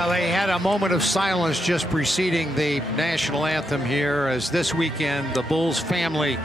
Well, they had a moment of silence just preceding the national anthem here as this weekend the Bulls family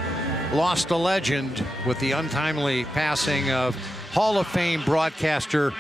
lost a legend with the untimely passing of Hall of Fame broadcaster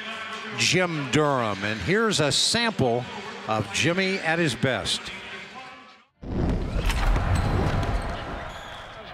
Jim Durham. And here's a sample of Jimmy at his best.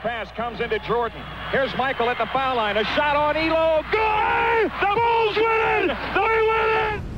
Pass comes into Jordan. Here's Michael at the foul line. A shot on Ehlo. Good! The Bulls win it! They win it!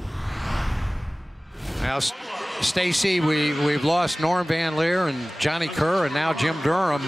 Now, Stacey, we, we've lost Norm Van Lier and Johnny Kerr, and now Jim Durham.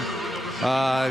Uh,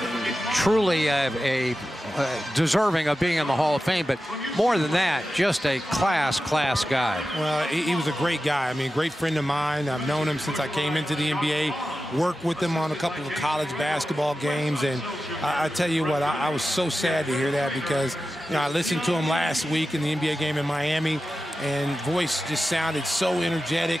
truly a, a uh, deserving of being in the Hall of Fame, but more than that, just a class, class guy. Well, he, he was a great guy. I mean, great friend of mine. I've known him since I came into the NBA worked with him on a couple of college basketball games. And I, I tell you what, I, I, was so sad to hear that because you know I listened to him last week in the NBA game in Miami, and voice just sounded so energetic.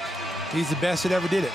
He's the best that ever did it.